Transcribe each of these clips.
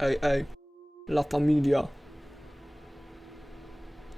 Ej, ej, La Familia.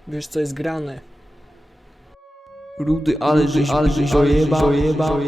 Wiesz co jest grane? Rudy, ale żeś, ale żeś dojeba, dojeba,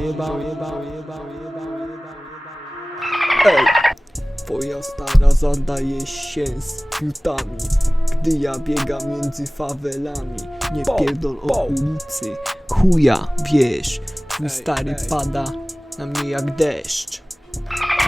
Ej! Twoja stara zadaje się z fiutami Gdy ja biegam między fawelami. Nie pierdol o ulicy Chuja, wiesz. Twój stary pada na mnie jak deszcz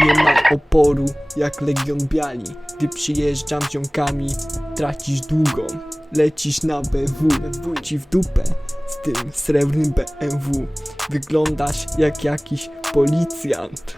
Nie ma oporu jak Legion Biali. Gdy przyjeżdżam ziomkami Tracisz długą Lecisz na BW Ci w dupę z tym srebrnym BMW Wyglądasz jak jakiś policjant.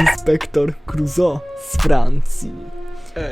Inspektor Crusoe z Francji.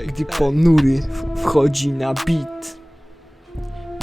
Gdy ponury wchodzi na bit.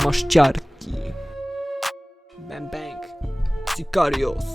Masz ciarki. Bang bang. Sicarios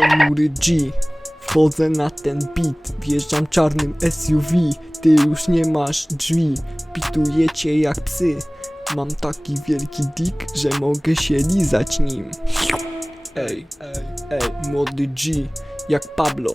Ponury G. Wchodzę na ten beat Wjeżdżam czarnym SUV Ty już nie masz drzwi Pituję cię jak psy. Mam taki wielki dick, że mogę się lizać nim. Ej, ej, ej, młody G, jak Pablo.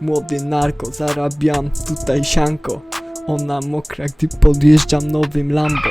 Młody narko, zarabiam tutaj sianko. Ona mokra, gdy podjeżdżam nowym Lambo.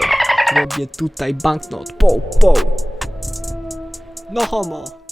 Robię tutaj banknot, po, po No homo